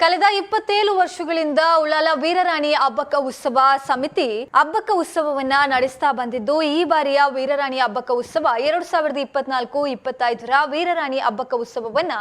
ಕಳೆದ ಇಪ್ಪತ್ತೇಳು ವರ್ಷಗಳಿಂದ ಉಳ್ಳಾಲ ವೀರರಾಣಿ ಹಬ್ಬಕ್ಕ ಉತ್ಸವ ಸಮಿತಿ ಹಬ್ಬಕ್ಕ ಉತ್ಸವವನ್ನ ನಡೆಸ್ತಾ ಬಂದಿದ್ದು, ಈ ಬಾರಿಯ ವೀರರಾಣಿ ಹಬ್ಬಕ್ಕ ಉತ್ಸವ ಎರಡು ಸಾವಿರದ ಇಪ್ಪತ್ನಾಲ್ಕು, ಇಪ್ಪತ್ತೈದರ ವೀರರಾಣಿ ಹಬ್ಬಕ್ಕ ಉತ್ಸವವನ್ನ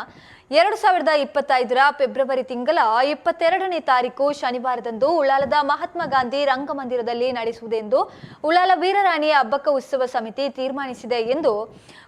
ಎರಡು ಸಾವಿರದ ಇಪ್ಪತ್ತೈದರ ಫೆಬ್ರವರಿ ತಿಂಗಳ ಇಪ್ಪತ್ತೆರಡನೇ ತಾರೀಕು ಶನಿವಾರದಂದು ಉಳ್ಳಾಲದ ಮಹಾತ್ಮ ಗಾಂಧಿ ರಂಗಮಂದಿರದಲ್ಲಿ ನಡೆಸುವುದೆಂದು ಉಳ್ಳಾಲ ವೀರರಾಣಿ ಹಬ್ಬಕ ಉತ್ಸವ ಸಮಿತಿ ತೀರ್ಮಾನಿಸಿದೆ ಎಂದು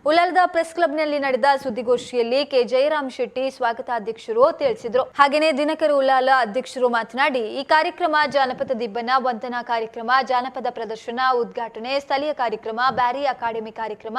ಉಳ್ಳಾಲದ ಪ್ರೆಸ್ ಕ್ಲಬ್ನಲ್ಲಿ ನಡೆದ ಸುದ್ದಿಗೋಷ್ಠಿಯಲ್ಲಿ ಕೆ. ಜಯರಾಮ್ ಶೆಟ್ಟಿ ಸ್ವಾಗತಾಧ್ಯಕ್ಷರು ತಿಳಿಸಿದರು. ಹಾಗೆಯೇ ದಿನಕರ ಉಳ್ಳಾಲ ಅಧ್ಯಕ್ಷರು ಮಾತನಾಡಿ, ಈ ಕಾರ್ಯಕ್ರಮ ಜಾನಪದ ದಿಬ್ಬನ ವಂದನಾ ಕಾರ್ಯಕ್ರಮ, ಜಾನಪದ ಪ್ರದರ್ಶನ, ಉದ್ಘಾಟನೆ, ಸ್ಥಳೀಯ ಕಾರ್ಯಕ್ರಮ, ಬ್ಯಾರಿ ಅಕಾಡೆಮಿ ಕಾರ್ಯಕ್ರಮ,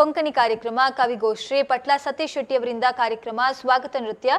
ಕೊಂಕಣಿ ಕಾರ್ಯಕ್ರಮ, ಕವಿಗೋಷ್ಠಿ, ಪಟ್ಲ ಸತೀಶ್ ಶೆಟ್ಟಿ ಅವರಿಂದ ಕಾರ್ಯಕ್ರಮ ಸ್ವಾಗತ ನೃತ್ಯ,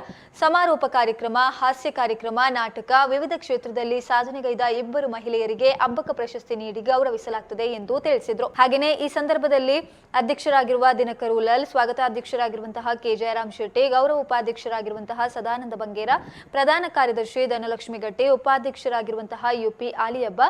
ಸಮಾರೋಪ ಕಾರ್ಯಕ್ರಮ, ಹಾಸ್ಯ ಕಾರ್ಯಕ್ರಮ, ನಾಟಕ, ವಿವಿಧ ಕ್ಷೇತ್ರದಲ್ಲಿ ಸಾಧನೆಗೈದ ಇಬ್ಬರು ಮಹಿಳೆಯರಿಗೆ ಅಬ್ಬಕ ಪ್ರಶಸ್ತಿ ನೀಡಿ ಗೌರವಿಸಲಾಗುತ್ತದೆ ಎಂದು ತಿಳಿಸಿದರು. ಹಾಗೆಯೇ ಈ ಸಂದರ್ಭದಲ್ಲಿ ಅಧ್ಯಕ್ಷರಾಗಿರುವ ದಿನಕರ್ ಉಲಲ್ ಸ್ವಾಗತಾಧ್ಯಕ್ಷರಾಗಿರುವಂತಹ ಕೆ. ಜಯರಾಮ್ ಶೆಟ್ಟಿ, ಗೌರವ ಉಪಾಧ್ಯಕ್ಷರಾಗಿರುವಂತಹ ಸದಾನಂದ ಬಂಗೇರ, ಪ್ರಧಾನ ಕಾರ್ಯದರ್ಶಿ ಧನಲಕ್ಷ್ಮಿ ಗಟ್ಟಿ, ಉಪಾಧ್ಯಕ್ಷರಾಗಿರುವಂತಹ ಯುಪಿ ಆಲಿಯಬ್ಬ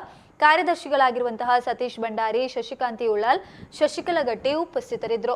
ಕಾರ್ಯದರ್ಶಿಗಳಾಗಿರುವಂತಹ ಸತೀಶ್ ಭಂಡಾರಿ, ಶಶಿಕಾಂತಿ ಉಳ್ಳಾಲ್, ಶಶಿಕಲಾ ಗಟ್ಟಿ ಉಪಸ್ಥಿತರಿದ್ದರು.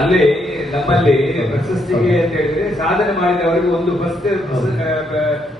ಅಲ್ಲಿ, ನಮ್ಮಲ್ಲಿ ಪ್ರಶಸ್ತಿಗೆ ಅಂತ ಹೇಳಿದ್ರೆ ಸಾಧನೆ ಮಾಡಿದವರಿಗೆ ಒಂದು ಫಸ್ಟ್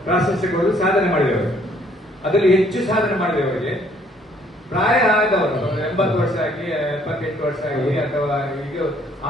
ಪ್ರಾಶಸ್ತ್ಯ ಕೊಡಲು ಸಾಧನೆ ಮಾಡಿದವರು. ಅದರಲ್ಲಿ ಹೆಚ್ಚು ಸಾಧನೆ ಮಾಡಿದವರಿಗೆ ಪ್ರಾಯ ಆದವರು ಎಂಬತ್ತು ವರ್ಷ ಆಗಿ ಎಪ್ಪತ್ತೆಂಟು ವರ್ಷ ಆಗಿ, ಅಥವಾ ಈಗ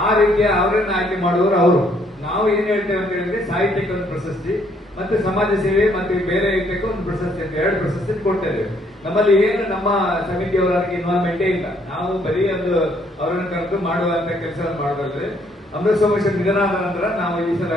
ಆ ರೀತಿಯ ಅವರನ್ನ ಆಯ್ಕೆ ಮಾಡುವವರು ಅವರು. ನಾವು ಏನ್ ಹೇಳ್ತೇವೆ ಅಂತ ಹೇಳಿದ್ರೆ ಸಾಹಿತ್ಯಕ್ಕೆ ಒಂದು ಪ್ರಶಸ್ತಿ, ಮತ್ತೆ ಸಮಾಜ ಸೇವೆ, ಮತ್ತೆ ಬೇರೆ ಇದಕ್ಕೆ ಒಂದು ಪ್ರಶಸ್ತಿ ಅಂತ ಎರಡು ಪ್ರಶಸ್ತಿ ಕೊಡ್ತೇವೆ. ನಮ್ಮಲ್ಲಿ ಏನು ನಮ್ಮ ಸಮಿತಿಯವರ ಇನ್ವಾಲ್ವ್ಮೆಂಟೇ ಇಲ್ಲ. ನಾವು ಬರೀ ಒಂದು ಅವರನ್ನು ಕರೆದು ಮಾಡುವಂತ ಕೆಲಸ ಮಾಡೋದಾದ್ರೆ ಅಮೃತ ನಿಧನ ಆದ ನಂತರ ನಾವು ಈ ಸಲ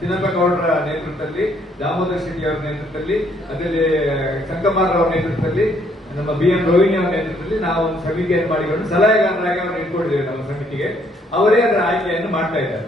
ಚಿನ್ನಪ್ಪ ಗೌಡರ ನೇತೃತ್ವದಲ್ಲಿ, ದಾಮೋದರ್ ಶೆಟ್ಟಿ ಅವರ ನೇತೃತ್ವದಲ್ಲಿ, ಅದರಲ್ಲಿ ಶಂಕಮಾರ್ ಅವರ ನೇತೃತ್ವದಲ್ಲಿ, ನಮ್ಮ ಬಿ ಎಂ ರೋಹಿಣಿ ಅವರ ನೇತೃತ್ವದಲ್ಲಿ ನಾವು ಒಂದು ಸಮಿತಿಯನ್ನು ಮಾಡಿಕೊಂಡು, ಸಲಹೆಗಾರರಾಗಿ ಅವರನ್ನು ಇಟ್ಕೊಂಡಿದ್ದೇವೆ ನಮ್ಮ ಸಮಿತಿಗೆ. ಅವರೇ ಅದರ ಆಯ್ಕೆಯನ್ನು ಮಾಡ್ತಾ ಇದ್ದಾರೆ.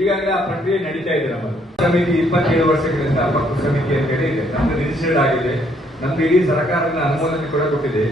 ಈಗಾಗಲೇ ಆ ಪ್ರಕ್ರಿಯೆ ನಡೀತಾ ಇದೆ ನಮ್ಮದು. ಸಮಿತಿ ಇಪ್ಪತ್ತೇಳು ವರ್ಷಗಳಿಂದ ಅಪಕ್ವ ಸಮಿತಿ ಅಂತ ಹೇಳಿ ಇದೆ. ನಮ್ದು ರಿಜಿಸ್ಟರ್ಡ್ ಆಗಿದೆ. ನಮ್ಗೆ ಇಡೀ ಸರ್ಕಾರದ ಅನುಮೋದನೆ ಕೂಡ ಕೊಟ್ಟಿದೆ.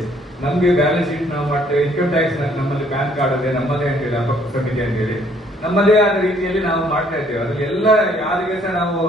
ನಮ್ಗೆ ಬ್ಯಾಲೆನ್ಸ್ ಶೀಟ್ ನಾವು ಮಾಡ್ತೇವೆ. ಇನ್ಕಮ್ ಟ್ಯಾಕ್ಸ್ ನಮ್ಮಲ್ಲಿ ಪ್ಯಾನ್ ಕಾರ್ಡ್ ಇದೆ ನಮ್ಮದೇ ಅಂತ ಹೇಳಿ ಅಪಕ್ವ ಸಮಿತಿ ಅಂತ ಹೇಳಿ ನಮ್ಮದೇ ಆದ ರೀತಿಯಲ್ಲಿ ನಾವು ಮಾಡ್ತಾ ಇದ್ದೇವೆ. ಅದ್ರಲ್ಲಿ ಎಲ್ಲ ಯಾರಿಗೆ ಸಹ ನಾವು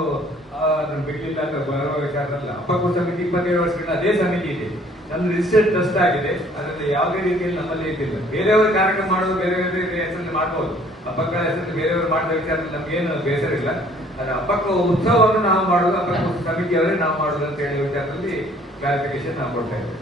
ಬಿಡ್ಲಿಲ್ಲ ಅಂತ ಬರುವ ವಿಚಾರದಲ್ಲ. ಅಪಕ್ವ ಸಮಿತಿ ಇಪ್ಪತ್ತೇಳು ವರ್ಷಗಳಿಂದ ಅದೇ ಸಮಿತಿ ಇದೆ. ನಮ್ದು ರಿಜಿಸ್ಟರ್ಡ್ ಟ್ರಸ್ಟ್ ಆಗಿದೆ. ಅದರಲ್ಲಿ ಯಾವುದೇ ರೀತಿಯಲ್ಲಿ ನಮ್ಮಲ್ಲಿ ಇದ್ದಿಲ್ಲ ಬೇರೆಯವರು ಕಾರ್ಯಕ್ರಮ ಮಾಡೋದು ಬೇರೆ ಬೇರೆ ಹೆಸರಲ್ಲಿ ಮಾಡ್ಬೋದು. ಹಬ್ಬಗಳ ಹೆಸರಲ್ಲಿ ಬೇರೆಯವರು ಮಾಡಿದ ವಿಚಾರದಲ್ಲಿ ನಮ್ಗೇನು ಬೇಸರ ಇಲ್ಲ. ಆದ್ರೆ ಹಬ್ಬಕ್ಕ ಉತ್ಸವವನ್ನು ನಾವು ಮಾಡೋದು, ಹಬ್ಬಕ್ಕ ಸಮಿತಿಯವರೇ ನಾವು ಮಾಡೋದು ಅಂತ ಹೇಳಿ ವಿಚಾರದಲ್ಲಿ ಕ್ಲಾರಿಫಿಕೇಶನ್ ನಾವು ಕೊಡ್ತಾ ಇದ್ದೇವೆ.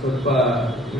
ಸ್ವಲ್ಪ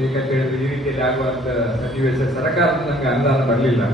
ಈಗ ಕೇಳಿದ್ರೆ ಈ ರೀತಿಯಲ್ಲಿ ಆಗುವಂತ ಸನ್ನಿವೇಶ ಸರ್ಕಾರದಿಂದ ನಮ್ಗೆ ಅನುದಾನ ಬರಲಿಲ್ಲ.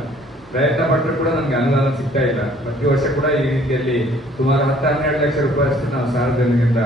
ಪ್ರಯತ್ನ ಪಟ್ಟರು ಕೂಡ ನಮ್ಗೆ ಅನುದಾನ ಸಿಗ್ತಾ ಇಲ್ಲ. ಪ್ರತಿ ವರ್ಷ ಕೂಡ ಈ ರೀತಿಯಲ್ಲಿ ಸುಮಾರು ಹತ್ತು ಹನ್ನೆರಡು ಲಕ್ಷ ರೂಪಾಯಿ ಅಷ್ಟು ನಾವು ಸಾರ್ವಜನಿಕರಿಂದ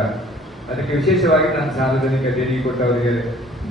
ಅದಕ್ಕೆ ವಿಶೇಷವಾಗಿ ನಾನು ಸಾರ್ವಜನಿಕ ದೇಣಿಗೆ ಕೊಟ್ಟವರಿಗೆ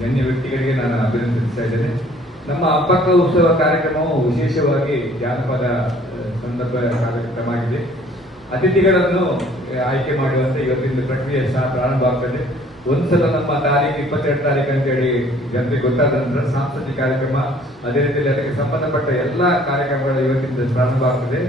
ಗಣ್ಯ ವ್ಯಕ್ತಿಗಳಿಗೆ ನಾನು ಅಭಿನಂದಿಸ್ತಾ ಇದ್ದೇನೆ. ನಮ್ಮ ಅಪ್ಪಕ್ಕ ಉತ್ಸವ ಕಾರ್ಯಕ್ರಮವು ವಿಶೇಷವಾಗಿ ಜಾನಪದ ಸಂದರ್ಭ ಕಾರ್ಯಕ್ರಮ ಆಗಿದೆ. ಅತಿಥಿಗಳನ್ನು ಆಯ್ಕೆ ಮಾಡುವಂತೆ ಇವತ್ತಿನ ಪ್ರಕ್ರಿಯೆ ಸಹ ಪ್ರಾರಂಭ ಆಗ್ತದೆ. ಒಂದ್ಸಲ ನಮ್ಮ ತಾರೀಕು ಇಪ್ಪತ್ತೆರಡು ತಾರೀಕು ಅಂತೇಳಿ ಜನರಿಗೆ ಗೊತ್ತಾದ ನಂತರ ಸಾಂಸ್ಕೃತಿಕ ಕಾರ್ಯಕ್ರಮ ಅದೇ ರೀತಿಯಲ್ಲಿ ಅದಕ್ಕೆ ಸಂಬಂಧಪಟ್ಟ ಎಲ್ಲ ಕಾರ್ಯಕ್ರಮಗಳು ಇವತ್ತಿನಿಂದ ಪ್ರಾರಂಭ ಆಗ್ತದೆ.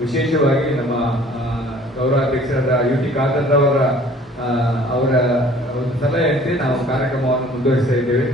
ವಿಶೇಷವಾಗಿ ನಮ್ಮ ಗೌರವಾಧ್ಯಕ್ಷರಾದ ಯು ಟಿ ಆ, ಅವರ ಒಂದು ಸಲಹೆಯಂತೆ ನಾವು ಕಾರ್ಯಕ್ರಮವನ್ನು ಮುಂದುವರಿಸ್ತಾ ಇದ್ದೇವೆ.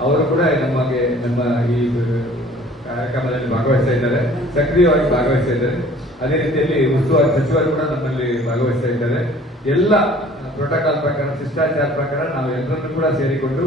ಅವರು ಕೂಡ ನಮಗೆ ನಮ್ಮ ಈ ಕಾರ್ಯಕ್ರಮದಲ್ಲಿ ಭಾಗವಹಿಸ್ತಾ ಇದ್ದಾರೆ. ಸಕ್ರಿಯವಾಗಿ ಭಾಗವಹಿಸ್ತಾ ಇದ್ದಾರೆ. ಅದೇ ರೀತಿಯಲ್ಲಿ ಉಸ್ತುವಾರಿ ಸಚಿವರು ಕೂಡ ನಮ್ಮಲ್ಲಿ ಭಾಗವಹಿಸ್ತಾ ಇದ್ದಾರೆ. ಎಲ್ಲ ಪ್ರೋಟೋಕಾಲ್ ಪ್ರಕಾರ ಶಿಷ್ಟಾಚಾರ ಪ್ರಕಾರ ನಾವು ಎಲ್ಲರನ್ನು ಕೂಡ ಸೇರಿಕೊಂಡು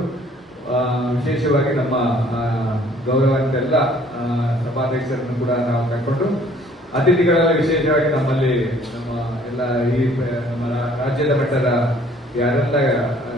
ವಿಶೇಷವಾಗಿ ನಮ್ಮ ಆ, ಗೌರವಾನ್ವಿತ ಎಲ್ಲ ಸಭಾಧ್ಯಕ್ಷರನ್ನು ಕೂಡ ನಾವು ಕರ್ಕೊಂಡು ಅತಿಥಿಗಳೆಲ್ಲ ವಿಶೇಷವಾಗಿ ನಮ್ಮಲ್ಲಿ ನಮ್ಮ ಎಲ್ಲ ಈ, ನಮ್ಮ ರಾಜ್ಯದ ಮಟ್ಟದ ಯಾರೆಲ್ಲ,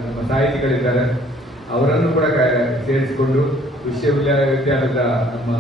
ನಮ್ಮ ಸಾಹಿತಿಗಳಿದ್ದಾರೆ, ಅವರನ್ನು ಕೂಡ ಸೇರಿಸಿಕೊಂಡು ವಿಶ್ವವಿದ್ಯಾಲಯದ ನಮ್ಮ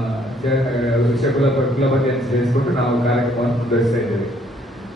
ವಿಶ್ವ ಕುಲ, ಕುಲಪತಿಯನ್ನು ಸೇರಿಸಿಕೊಂಡು ನಾವು ಕಾರ್ಯಕ್ರಮವನ್ನು ಮುಂದುವರಿಸ್ತಾ ಇದ್ದೇವೆ.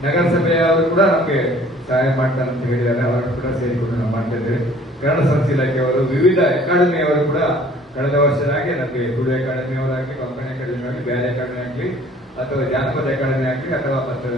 ನಗರಸಭೆಯವರು ಕೂಡ ನಮಗೆ ಸಹಾಯ ಮಾಡ್ತಾರೆ ಅಂತ ಹೇಳಿದ್ದಾರೆ. ಅವರು ಕೂಡ ಸೇರಿಕೊಂಡು ನಾವು ಮಾಡ್ತಾ ಇದ್ದೇವೆ. ಕನ್ನಡ ಸಂಸ್ಥೆ ಇಲಾಖೆಯವರು ವಿವಿಧ ಅಕಾಡೆಮಿಯವರು ಕೂಡ ಕಳೆದ ವರ್ಷದಾಗೆ ನಮಗೆ ತುಳು ಅಕಾಡೆಮಿ ಅವರಾಗಲಿ, ಕೊಂಕಣಿ ಅಕಾಡೆಮಿ ಆಗಲಿ ಬೇರೆ ಅಕಾಡೆಮಿ ಆಗಲಿ ಅಥವಾ ಜಾನಪದ ಅಕಾಡೆಮಿ ಆಗಲಿ ಅಥವಾ ಮತ್ತು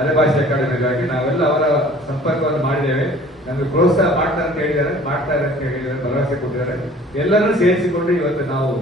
ಅರೆಭಾಷೆ ಅಕಾಡೆಮಿಗಾಗಿ ನಾವೆಲ್ಲ ಅವರ ಸಂಪರ್ಕವನ್ನು ಮಾಡಿದ್ದೇವೆ. ನಮಗೆ ಪ್ರೋತ್ಸಾಹ ಮಾಡ್ತಾರೆ ಅಂತ ಹೇಳಿದ್ದಾರೆ. ಮಾಡ್ತಾರೆ ಅಂತ ಹೇಳಿದ್ದಾರೆ. ಭರವಸೆ ಕೊಟ್ಟಿದ್ದಾರೆ. ಎಲ್ಲರನ್ನೂ ಸೇರಿಸಿಕೊಂಡು ಇವತ್ತು ನಾವು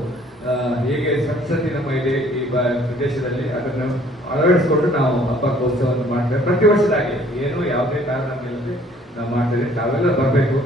ಹೇಗೆ ಸಂಸತ್ತಿನ ಇದೆ ಈ ಪ್ರದೇಶದಲ್ಲಿ ಅದನ್ನು ಅಳವಡಿಸಿಕೊಂಡು ನಾವು ಹಬ್ಬ ಪ್ರೋತ್ಸಾಹವನ್ನು ಮಾಡ್ತೇವೆ. ಪ್ರತಿ ವರ್ಷದಾಗಿ. ಏನು ಯಾವುದೇ ಕಾರಣವಿಲ್ಲದೆ ನಾವು ಮಾಡ್ತೇವೆ. ತಾವೆಲ್ಲ ಬರಬೇಕು.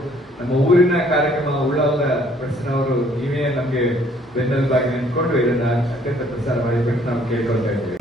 ನಮ್ಮ ಊರಿನ ಕಾರ್ಯಕ್ರಮ ಉಳ್ಳಾಲ ಪ್ರಶ್ನವರು ನೀವೇ ನಮಗೆ ಬೆನ್ನೆಲುಬಾಗಿ ನಿಂತ್ಕೊಂಡು ಇದನ್ನ ಅತ್ಯಂತ ಪ್ರಸಾರ ಮಾಡಿಬಿಟ್ಟು ನಾವು ಕೇಳ್ಕೊಳ್ತಾ ಇದ್ದೇವೆ.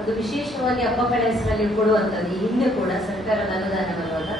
ಅದು ವಿಶೇಷವಾಗಿ ಹಬ್ಬಗಳ ಹೆಸರಲ್ಲಿ ಕೊಡುವಂತದ್ದು ಈ ಹಿಂದೆ ಕೂಡ ಸರ್ಕಾರದ ಅನುದಾನ ಬರುವಾಗ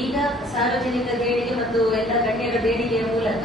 ಈಗ ಸಾರ್ವಜನಿಕ ದೇಣಿಗೆ ಮತ್ತು ಎಲ್ಲ ಗಣ್ಯರ ದೇಣಿಗೆಯ ಮೂಲಕ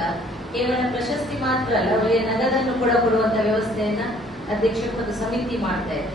ಕೇವಲ ಪ್ರಶಸ್ತಿ ಮಾತ್ರ ಅಲ್ಲ ಅವರಿಗೆ ನಗದನ್ನು ಕೂಡ ಕೊಡುವಂತ ವ್ಯವಸ್ಥೆಯನ್ನ ಅಧ್ಯಕ್ಷರು ಮತ್ತು ಸಮಿತಿ ಮಾಡ್ತಾ ಇದೆ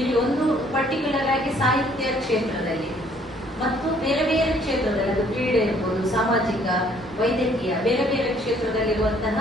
ಇಲ್ಲಿ ಒಂದು ಪರ್ಟಿಕ್ಯುಲರ್ ಆಗಿ ಸಾಹಿತ್ಯ ಕ್ಷೇತ್ರದಲ್ಲಿ ಮತ್ತು ಬೇರೆ ಬೇರೆ ಕ್ಷೇತ್ರದಲ್ಲಿ, ಅದು ಕ್ರೀಡೆ ಇರ್ಬೋದು, ಸಾಮಾಜಿಕ, ವೈದ್ಯಕೀಯ, ಬೇರೆ ಬೇರೆ ಕ್ಷೇತ್ರದಲ್ಲಿರುವಂತಹ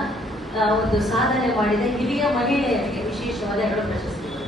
ಒಂದು ಸಾಧನೆ ಮಾಡಿದ ಹಿರಿಯ ಮಹಿಳೆಯರಿಗೆ ವಿಶೇಷವಾದ ಎರಡು ಪ್ರಶಸ್ತಿಗಳು.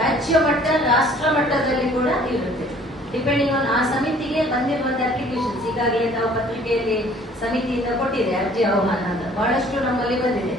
ರಾಜ್ಯ ಮಟ್ಟ, ರಾಷ್ಟ್ರ ಮಟ್ಟದಲ್ಲಿ ಕೂಡ ಇರುತ್ತೆ. ಡಿಪೆಂಡಿಂಗ್ ಆನ್ ಆ ಸಮಿತಿಗೆ ಬಂದಿರುವಂತ ಅಪ್ಲಿಕೇಶನ್ಸ್ ಈಗಾಗಲೇ ನಾವು ಪತ್ರಿಕೆಯಲ್ಲಿ ಸಮಿತಿಯಿಂದ ಕೊಟ್ಟಿದೆ, ಅರ್ಜಿ ಆಹ್ವಾನ ಅಂತ. ಬಹಳಷ್ಟು ನಮ್ಮಲ್ಲಿ ಬಂದಿದೆ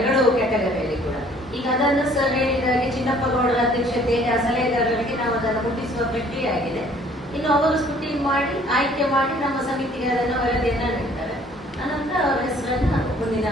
ಎರಡು ಕ್ಯಾಟಗರಿಯಲ್ಲಿ ಕೂಡ. ಈಗ ಅದನ್ನು ಸರ್ ಹೇಳಿದಾಗೆ ಚಿನ್ನಪ್ಪ ಗೌಡರ ಅಧ್ಯಕ್ಷತೆಯಲ್ಲಿ ಆ ಸಲಹೆಗಾರರಿಗೆ ನಾವು ಅದನ್ನು ಮುಟ್ಟಿಸುವ ಪ್ರಕ್ರಿಯೆ ಆಗಿದೆ ಇನ್ನು ಅವರು ಸ್ಕೂಟಿಂಗ್ ಮಾಡಿ, ಆಯ್ಕೆ ಮಾಡಿ ನಮ್ಮ ಸಮಿತಿಗೆ ಅದನ್ನು ವರದಿಯನ್ನು ನೀಡ್ತಾರೆ. ಅನಂತರ ಅವರ ಹೆಸರನ್ನು ಮುಂದಿನ